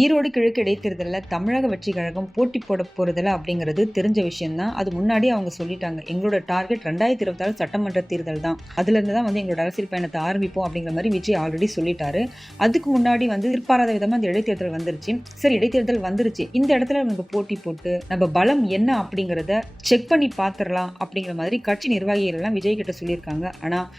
ஈரோடு கிழக்கு இடைத்தேர்தலில் தமிழக வெற்றி கழகம் போட்டி போட போகிறதில்ல அப்படிங்கிறது தெரிஞ்ச விஷயம்தான். அது முன்னாடி அவங்க சொல்லிட்டாங்க. எங்களோட டார்கெட் ரெண்டாயிரத்தி இருபத்தாறு சட்டமன்ற தேர்தல் தான். அதுலேருந்து தான் வந்து எங்களோட அரசியல் பயணத்தை ஆரம்பிப்போம் அப்படிங்கிற மாதிரி விஜய் ஆல்ரெடி சொல்லிட்டாரு. அதுக்கு முன்னாடி வந்து எதிர்பாராத விதமாக அந்த இடைத்தேர்தல் வந்துருச்சு. சரி இடைத்தேர்தல் வந்துருச்சு. இந்த இடத்துல நம்ம போட்டி போட்டு நம்ம பலம் என்ன அப்படிங்கிறத செக் பண்ணி பார்த்துடலாம் அப்படிங்கிற மாதிரி கட்சி நிர்வாகிகள் எல்லாம் விஜய் கிட்ட சொல்லியிருக்காங்க. ஆனால்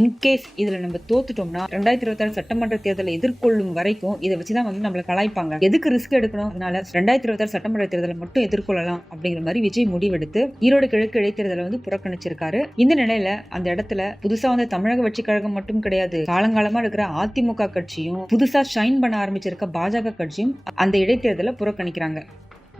இன்கேஸ் இதில் நம்ம தோத்துட்டோம்னா ரெண்டாயிரத்தி இருபத்தாறு சட்டமன்ற தேர்தலை எதிர்கொள்ளும் வரைக்கும் இதை வச்சு தான் வந்து நம்மளை கலாய்ப்பாங்க. எதுக்கு ரிஸ்க் எடுக்கணும்? அதனால ரெண்டாயிரத்தி இருபத்தாறு சட்டமன்ற தேர்தலை மட்டும் எதிர்கொள்ளலாம் அப்படிங்கிற மாதிரி விஜய் முடிவெடுத்து ஈரோடு கிழக்கு இடைத்தேர்தலை வந்து புறக்கணிச்சிருக்காரு. இந்த நிலையில அந்த இடத்துல புதுசா வந்து தமிழக வெற்றி கழகம் மட்டும் கிடையாது காலங்காலமா இருக்கிற அதிமுக கட்சியும் புதுசா ஷைன் பண்ண ஆரம்பிச்சிருக்க பாஜக கட்சியும் அந்த இடைத்தேர்தலை புறக்கணிக்கிறாங்க.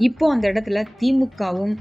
இப்போ அந்த இடத்துல திமுகவும்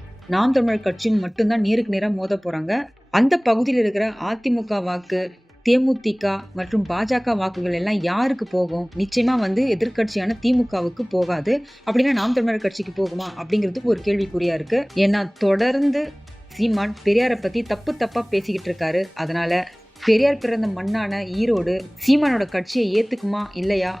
நாம் தமிழர் கட்சியும் மட்டும்தான் நேருக்கு நேராக மோத போறாங்க. அந்த பகுதியில் இருக்கிற அதிமுக வாக்கு தேமுதிக மற்றும் பாஜக வாக்குகள் எல்லாம் யாருக்கு போகும்? நிச்சயமா வந்து எதிர்க்கட்சியான திமுகவுக்கு போகாது. அப்படின்னா நாம் தமிழர் கட்சிக்கு போகுமா? அப்படிங்கிறதுக்கு ஒரு கேள்விக்குறியா இருக்கு. ஏன்னா தொடர்ந்து சீமான் பெரியாரை பத்தி தப்பு தப்பா பேசிக்கிட்டு இருக்காரு. அதனால பெரியார் பிறந்த மண்ணான ஈரோடு சீமானோட கட்சியை ஏத்துக்குமா இல்லையா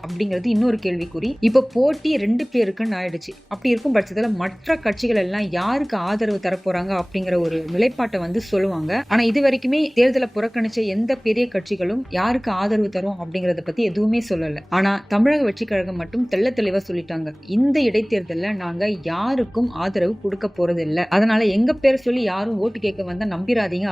அப்படிங்கிறது இன்னொரு கேள்விக்குறி. இப்ப போட்டி ரெண்டு பேருக்குன்னு ஆயிடுச்சு. அப்படி இருக்கும் பட்சத்துல மற்ற கட்சிகள் எல்லாம் யாருக்கு ஆதரவு தரப்போறாங்க அப்படிங்கிற ஒரு நிலைப்பாட்டை வந்து சொல்லுவாங்க. ஆனா இது வரைக்குமே தேர்தலை புறக்கணிச்ச எந்த பெரிய கட்சிகளும் யாருக்கு ஆதரவு தரும் அப்படிங்கறத பத்தி எதுவுமே சொல்லல. ஆனா தமிழக வெற்றி கழகம் மட்டும் தெள்ள தெளிவா சொல்லிட்டாங்க. இந்த இடைத்தேர்தல்ல நாங்க யாருக்கும் ஆதரவு கொடுக்க போறது இல்லை அதனால எங்க பேர் சொல்லி யாரும் ஓட்டு கேட்க வந்தா நம்பிராதீங்க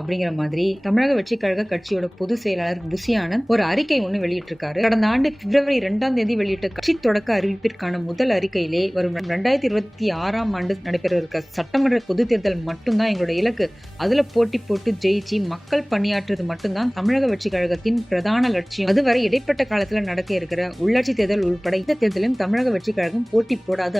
அப்படிங்கிற மாதிரி தமிழக வெற்றி கழக கட்சி கட்சியோட பொதுச் செயலாளர் புசி ஆனந்த் ஒரு அறிக்கை ஒன்று வெளியிட்டிருக்காரு. கடந்த ஆண்டு பிப்ரவரி இரண்டாம் தேதி வெளியிட்ட கட்சி தொடக்க அறிவிப்பிற்கான முதல் அறிக்கையிலே வரும் ரெண்டாயிரத்தி இருபத்தி ஆறாம் ஆண்டு நடைபெற இருக்க சட்டமன்ற பொது தேர்தல் மட்டும்தான் எங்களோட இலக்கு. அதுல போட்டி போட்டு ஜெயிச்சு மக்கள் பணியாற்றுறது மட்டும்தான் தமிழக வெற்றி கழகத்தின் பிரதான லட்சியம். அதுவரை இடைப்பட்ட காலத்தில் நடக்க இருக்கிற உள்ளாட்சி தேர்தல் உள்பட இந்த தேர்தலும் தமிழக வெற்றி கழகம் போட்டி போடாது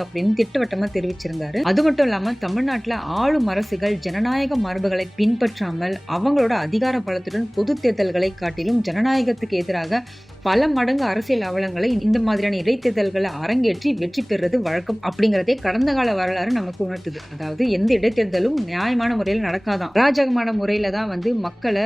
அப்படின்னு திட்டவட்டமா தெரிவிச்சிருந்தாரு. அது மட்டும் இல்லாம தமிழ்நாட்டில் ஆளும் அரசுகள் ஜனநாயக மரபுகளை பின்பற்றாமல் அவங்களோட அதிகார பலத்துடன் பொது தேர்தல்களை காட்டிலும் ஜனநாயகத்துக்கு எதிராக பல மடங்கு அரசியல் அவலங்களை இந்த மாதிரியான இடைத்தேர்தல்களை அரங்கேற்றி வெற்றி பெறுறது வழக்கம் அப்படிங்கிறதே கடந்த கால வரலாறு நமக்கு உணர்த்துது. அதாவது எந்த இடைத்தேர்தலும் நியாயமான முறையில் நடக்காதான். அராஜகமான முறையில தான் வந்து மக்களை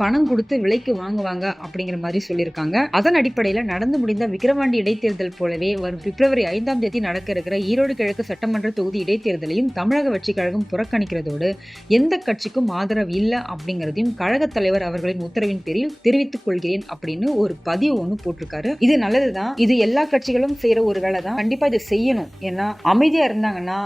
பணம் கொடுத்து விலைக்கு வாங்குவாங்க அப்படிங்கிற மாதிரி சொல்லியிருக்காங்க. அதன் அடிப்படையில் நடந்து முடிந்த விக்கிரவாண்டி இடைத்தேர்தல் போலவே வரும் பிப்ரவரி ஐந்தாம் தேதி நடக்க இருக்கிற ஈரோடு கிழக்கு சட்டமன்ற தொகுதி இடைத்தேர்தலையும் தமிழக வெற்றி கழகம் புறக்கணிக்கிறதோடு எந்த கட்சிக்கும் ஆதரவு இல்லை அப்படிங்கிறதையும் கழக தலைவர் அவர்களின் உத்தரவின் பேரில் தெரிவித்துக் கொள்கிறேன் அப்படின்னு ஒரு பதிவு ஒன்று போட்டிருக்காரு. இது நல்லதுதான். இது எல்லா கட்சிகளும் செய்யற ஒரு வேலை தான் கண்டிப்பா இதை செய்யணும். ஏன்னா அமைதியா இருந்தாங்கன்னா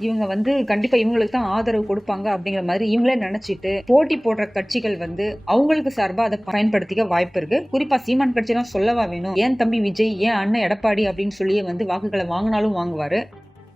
இவங்க வந்து கண்டிப்பா இவங்களுக்கு தான் ஆதரவு கொடுப்பாங்க அப்படிங்கிற மாதிரி இவங்களே நினைச்சிட்டு போட்டி போடுற கட்சிகள் வந்து அவங்களுக்கு சார்பா அதை பயன்படுத்திக்க வாய்ப்பு இருக்கு. குறிப்பா சீமான் கட்சியெல்லாம் சொல்லவா வேணும்? ஏன் தம்பி விஜய் ஏன் அண்ணன் எடப்பாடி அப்படின்னு சொல்லியே வந்து வாக்குகளை வாங்கினாலும் வாங்குவாரு.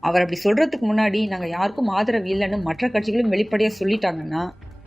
அவர் அப்படி சொல்றதுக்கு முன்னாடி நாங்க யாருக்கும் ஆதரவு இல்லைன்னு மற்ற கட்சிகளும் வெளிப்படையா சொல்லிட்டாங்கன்னா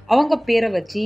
அவங்க பேரை வச்சு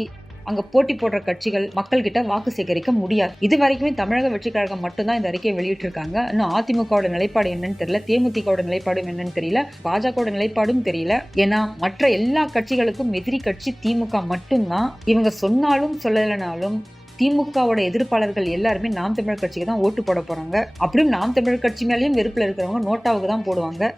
அங்க போட்டி போடுற கட்சிகள் மக்கள் கிட்ட வாக்கு சேகரிக்க முடியாது. இது வரைக்குமே தமிழக வெற்றி கழகம் மட்டும்தான் இந்த அறிக்கையை வெளியிட்டிருக்காங்க. இன்னும் அதிமுகவோட நிலைப்பாடு என்னன்னு தெரியல தேமுதிகவோட நிலைப்பாடும் என்னன்னு தெரியல பாஜகவோட நிலைப்பாடும் தெரியல. ஏன்னா மற்ற எல்லா கட்சிகளுக்கும் எதிரி கட்சி திமுக மட்டும்தான். இவங்க சொன்னாலும் சொல்லலைனாலும் திமுகவோட எதிர்ப்பாளர்கள் எல்லாருமே நாம் தமிழர் கட்சிக்கு தான் ஓட்டு போட போறாங்க. அப்படியும் நாம் தமிழர் கட்சி மேலேயும் வெறுப்புல இருக்கிறவங்க நோட்டாவுக்கு தான் போடுவாங்க.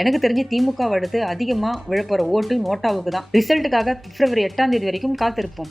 எனக்கு தெரிஞ்சு திமுக அடுத்து அதிகமா விழப்போற ஓட்டு நோட்டாவுக்கு தான். ரிசல்ட்டுக்காக பிப்ரவரி எட்டாம் தேதி வரைக்கும் காத்திருப்போம்.